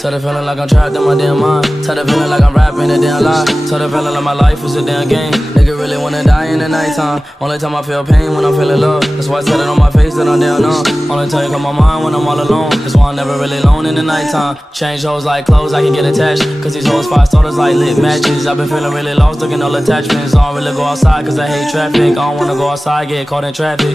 Tell the feeling like I'm trapped in my damn mind. Tell the feeling like I'm rapping a damn lie. Tell the feeling like my life is a damn game. Nigga really wanna die in the nighttime. Only time I feel pain when I'm feeling love. That's why I said it on my face that I'm down on. Only time you come my mind when I'm all alone. That's why I'm never really alone in the nighttime. Change hoes like clothes, I can get attached. Cause these hoes five starters like lit matches. I've been feeling really lost, looking all attachments. I don't really go outside cause I hate traffic. I don't wanna go outside, get caught in traffic.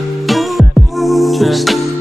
Traffic.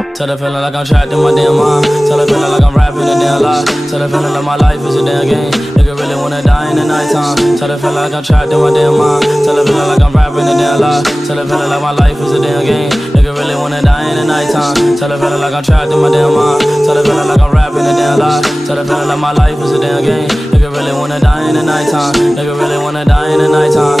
Tell the feeling like I'm trapped in my damn mind. Tell the feeling like I'm rapping a damn lie. Tell the feeling like my life is a damn game. Nigga really wanna die in the nighttime. Tell the feeling like I'm trapped in my damn mind. Tell the feeling like I'm rapping a damn lie. Tell the feeling like my life is a damn game. Nigga really wanna die in the nighttime. Tell the feeling like I'm trapped in my damn mind. Tell the feeling like I'm rapping a damn lie. Tell the feeling like my life is a damn game. Nigga really wanna die in the nighttime. Nigga really wanna die in the nighttime.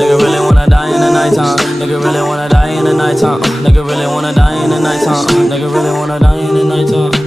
Nigga really wanna die in the nighttime. Nigga really wanna die in the nighttime. Uh, nigga really nighttime. Nigga really wanna die in the nighttime.